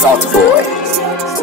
Salt Boy.